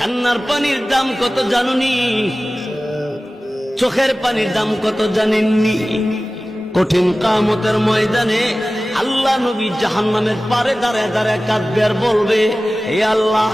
কান্নার পানির দাম কত জানুনি? চোখের পানির দাম কত জানেননি? কঠিন কামতের ময়দানে আল্লাহ নবী জাহান নামের পারে দাঁড়ায় দাঁড়ায় কাঁদবে আর বলবে, হে আল্লাহ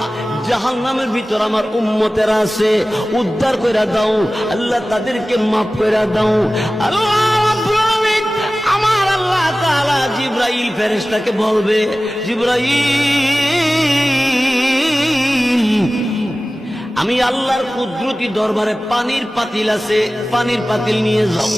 জাহান নামের ভিতর আমার উম্মতের আছে, উদ্ধার কইরা দাও, আল্লাহ তাদেরকে মাফ কইরা দাও। আল্লাহ আমার আল্লাহ তাআলা জিব্রাইল ফেরেশতাকে বলবে, জিব্রাইল আল্লাহর কুদরতি দরবারে পানির পাতিল আছে, পানির পাতিল নিয়ে যাও।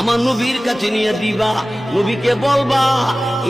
আমার নবীর কাছে নিয়ে দিবা, নবীকে বলবা,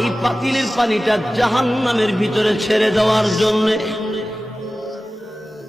এই পাতিলের পানিটা জাহান নামের ভিতরে ছেড়ে দেওয়ার জন্য।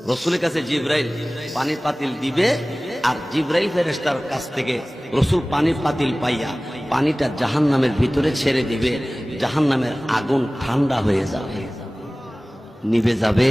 রসুলের কাছে জিব্রাইল পানির পাতিল দিবে, আর জিব্রাইল ফেরেস্তার কাছ থেকে রসুল পানির পাতিল পাইয়া পানিটা জাহান নামের ভিতরে ছেড়ে দিবে জাহান নামের আগুন ঠান্ডা হয়ে যাবে। নিভে যাবে।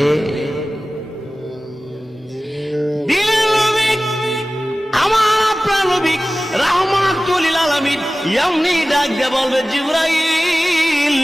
নবী রাহমাতুল আলামিন, এমনি ডাক দিয়ে বলবে, জিব্রাইল,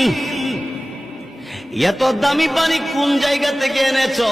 এত দামি পানি কোন জায়গা থেকে এনেছো?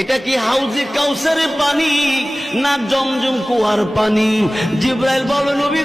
এটা কি হাউজে কাউসারের পানি না জমজম কুয়ার পানি? জিব্রাইল বলে, নবী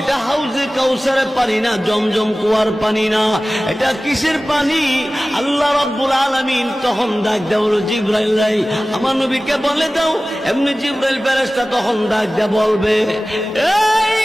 এটা হাউজে কাউসারের পানি না জমজম কুয়ার পানি না। এটা কিসের পানি? আল্লাহ রাব্বুল আলামিন তখন ডাক বলো জিব্রাইল রাই আমার নবীকে বলে দাও, এমনি জিব্রাইল ফেরেশতা তখন ডাক দেয়া বলবে, এই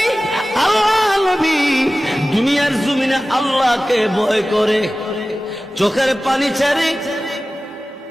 আল্লাহ নবী, দুনিয়ার জমিনে আল্লাহকে ভয় করে, চোখের পানি ছেড়ে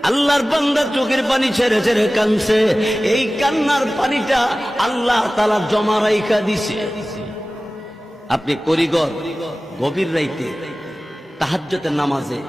আল্লাহর বান্দা চোখের পানি ছেড়ে ছেড়ে কানছে এই কান্নার পানিটা আল্লাহ তালা জমা রাইখা দিছে। আপনি করিগর গভীর রাইতে তাহাজ্জতের নামাজে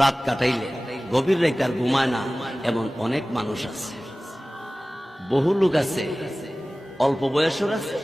রাত কাটাইলে গভীর রাইতে আর ঘুমায় না, এমন অনেক মানুষ আছে। বহু লোক আছে, অল্প বয়সের আছে,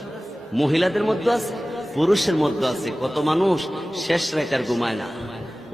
মহিলাদের মধ্যে আছে, পুরুষের মধ্যে আছে। কত মানুষ শেষ রাইতে আর ঘুমায় না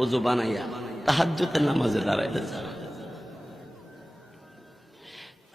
ওজু বানাইয়া তাহাজ্জতের নামাজে দাঁড়াইতে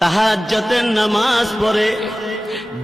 তাহাজ্জতের নামাজ পড়ে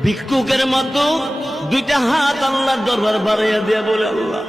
ভিক্ষুকের মতো দুইটা হাত আল্লাহ দরবার বাড়াইয়া দিয়া বলে, আল্লাহ